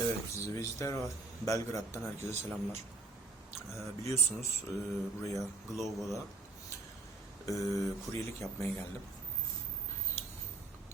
Evet, Zvezda Belgrad'dan herkese selamlar. Ee, biliyorsunuz e, buraya Glovo'da e, kuryelik yapmaya geldim.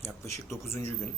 Yaklaşık 9. gün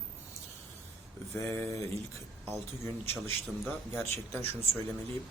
ve ilk 6 gün çalıştığımda gerçekten şunu söylemeliyim.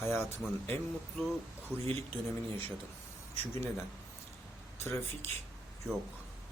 Hayatımın en mutlu kuryelik dönemini yaşadım. Çünkü neden? Trafik yok.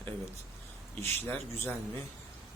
Evet. İşler güzel mi?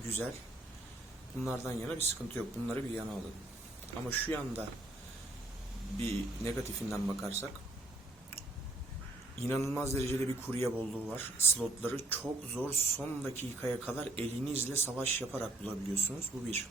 Güzel. Bunlardan yana bir sıkıntı yok. Bunları bir yana alın. Ama şu yanda bir negatifinden bakarsak inanılmaz derecede bir kurye bolluğu var. Slotları çok zor son dakikaya kadar elinizle savaş yaparak bulabiliyorsunuz. Bu bir.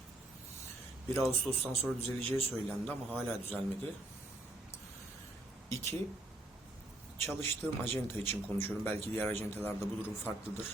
1 Ağustos'tan sonra düzeleceği söylendi ama hala düzelmedi. İki, çalıştığım acenta için konuşuyorum. Belki diğer acentalarda bu durum farklıdır.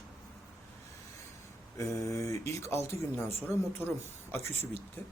Ee, ilk 6 günden sonra motorum aküsü bitti.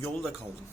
Yolda kaldım.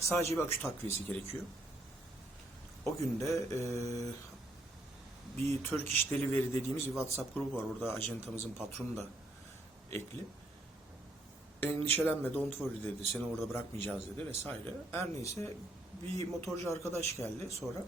Sadece bir akü takviyesi gerekiyor. O günde e, bir Turkish Delivery dediğimiz bir WhatsApp grubu var. Orada ajantamızın patronu da ekli. Endişelenme, don't worry dedi. Seni orada bırakmayacağız dedi vesaire. Her neyse bir motorcu arkadaş geldi sonra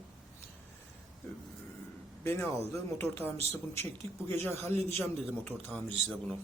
beni aldı. Motor tamircisine bunu çektik. Bu gece halledeceğim dedi motor tamircisi de bunu.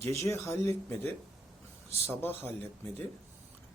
Gece halletmedi. Sabah halletmedi.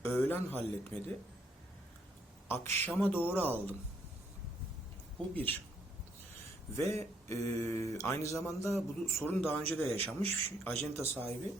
Öğlen halletmedi. Akşama doğru aldım. Bu bir. Ve e, aynı zamanda bu sorun daha önce de yaşanmış. Acenta sahibi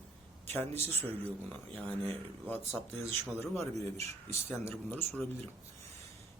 kendisi söylüyor bunu. Yani WhatsApp'ta yazışmaları var birebir. İsteyenlere bunları sorabilirim.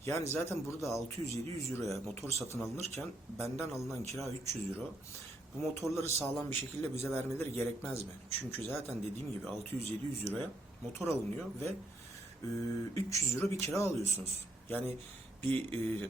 Yani zaten burada 600-700 euroya motor satın alınırken benden alınan kira 300 euro. Bu motorları sağlam bir şekilde bize vermeleri gerekmez mi? Çünkü zaten dediğim gibi 600-700 euroya motor alınıyor ve e, 300 euro bir kira alıyorsunuz. Yani bir e,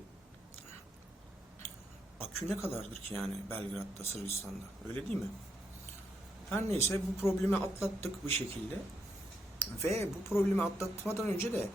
akü ne kadardır ki yani Belgrad'da, Sırbistan'da? Öyle değil mi? Her neyse bu problemi atlattık bu şekilde. Ve bu problemi atlatmadan önce de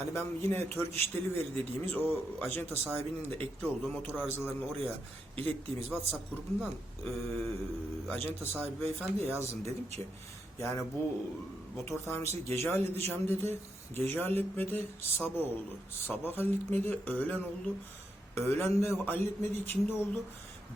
Hani ben yine Turkish Delivery dediğimiz o acenta sahibinin de ekli olduğu motor arızalarını oraya ilettiğimiz WhatsApp grubundan e, acenta sahibi beyefendiye yazdım. Dedim ki yani bu motor tamircisi gece halledeceğim dedi. Gece halletmedi. Sabah oldu. Sabah halletmedi. Öğlen oldu. Öğlen de halletmedi. ikindi oldu.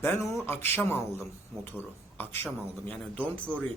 Ben onu akşam aldım motoru. Akşam aldım. Yani don't worry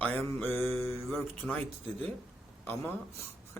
I am e, work tonight dedi. Ama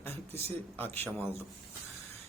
ertesi akşam aldım.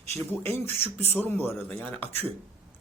Şimdi bu en küçük bir sorun bu arada. Yani akü.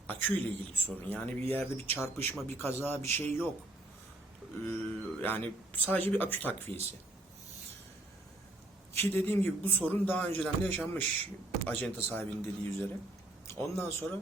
Akü ile ilgili bir sorun. Yani bir yerde bir çarpışma, bir kaza, bir şey yok. Ee, yani sadece bir akü takviyesi. Ki dediğim gibi bu sorun daha önceden de yaşanmış acenta sahibinin dediği üzere. Ondan sonra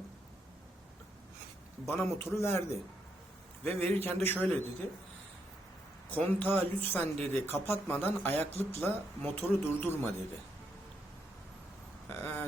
bana motoru verdi. Ve verirken de şöyle dedi. Kontağı lütfen dedi kapatmadan ayaklıkla motoru durdurma dedi.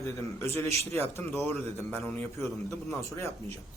Dedim öz eleştiri yaptım doğru dedim ben onu yapıyordum dedim bundan sonra yapmayacağım.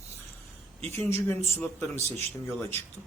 İkinci gün slotlarımı seçtim yola çıktım.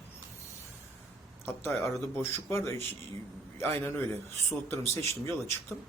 Hatta arada boşluk var da aynen öyle slotlarımı seçtim yola çıktım.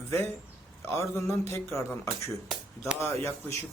Ve ardından tekrardan akü daha yaklaşık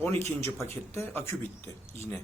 12. pakette akü bitti yine.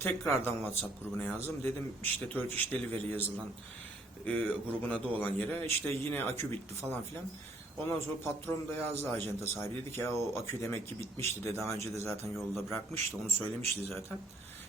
Tekrardan WhatsApp grubuna yazdım. Dedim işte Turkish Delivery yazılan e, grubuna da olan yere işte yine akü bitti falan filan. Ondan sonra patron da yazdı ajanta sahibi. Dedi ki ya o akü demek ki bitmişti de daha önce de zaten yolda bırakmıştı. Onu söylemişti zaten.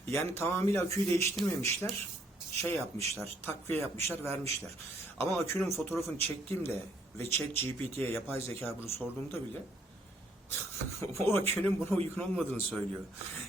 Yani tamamıyla aküyü değiştirmemişler. Şey yapmışlar, takviye yapmışlar, vermişler. Ama akünün fotoğrafını çektiğimde ve chat GPT'ye yapay zeka bunu sorduğumda bile o akünün buna uygun olmadığını söylüyor.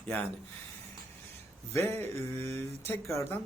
Yani ve e, tekrardan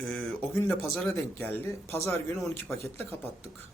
e, o gün de pazara denk geldi. Pazar günü 12 paketle kapattık.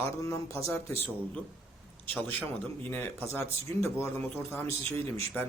Ardından pazartesi oldu. Çalışamadım. Yine pazartesi günü de bu arada motor tamircisi şey demiş. Ben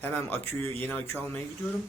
hemen aküyü yeni akü almaya gidiyorum.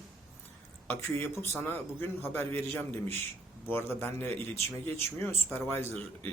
Aküyü yapıp sana bugün haber vereceğim demiş. Bu arada benle iletişime geçmiyor. Supervisor e,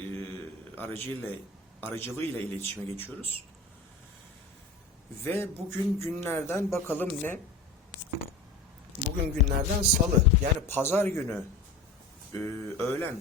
aracıyla aracılığıyla iletişime geçiyoruz. Ve bugün günlerden bakalım ne? Bugün günlerden salı. Yani pazar günü e, öğlen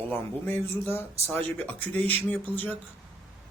olan bu mevzuda sadece bir akü değişimi yapılacak.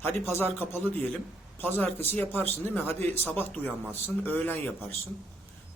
Hadi pazar kapalı diyelim. Pazartesi yaparsın değil mi? Hadi sabah da uyanmazsın, öğlen yaparsın.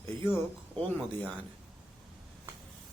E yok, olmadı yani.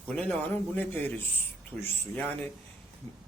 Bu ne lahana, bu ne periz turşusu. Yani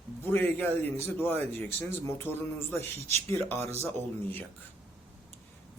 buraya geldiğinizde dua edeceksiniz. Motorunuzda hiçbir arıza olmayacak.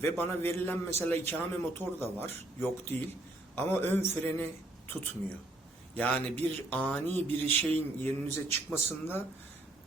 Ve bana verilen mesela ikame motor da var. Yok değil. Ama ön freni tutmuyor. Yani bir ani bir şeyin yerinize çıkmasında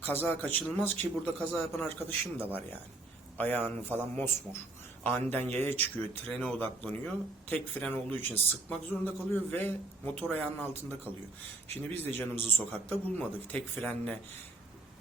kaza kaçınılmaz ki burada kaza yapan arkadaşım da var yani. Ayağının falan mosmor. Aniden yaya çıkıyor, trene odaklanıyor. Tek fren olduğu için sıkmak zorunda kalıyor ve motor ayağının altında kalıyor. Şimdi biz de canımızı sokakta bulmadık. Tek frenle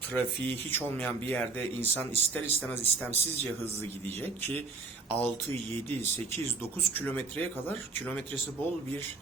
trafiği hiç olmayan bir yerde insan ister istemez istemsizce hızlı gidecek ki 6, 7, 8, 9 kilometreye kadar kilometresi bol bir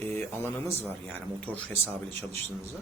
e, alanımız var yani motor hesabıyla çalıştığınızda.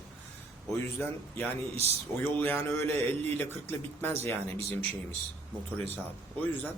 O yüzden yani o yol yani öyle 50 ile 40 ile bitmez yani bizim şeyimiz motor hesabı. O yüzden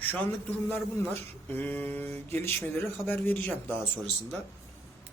şu anlık durumlar bunlar. Ee, gelişmeleri haber vereceğim daha sonrasında.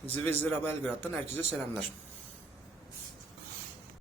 Zvezda Belgrad'dan herkese selamlar.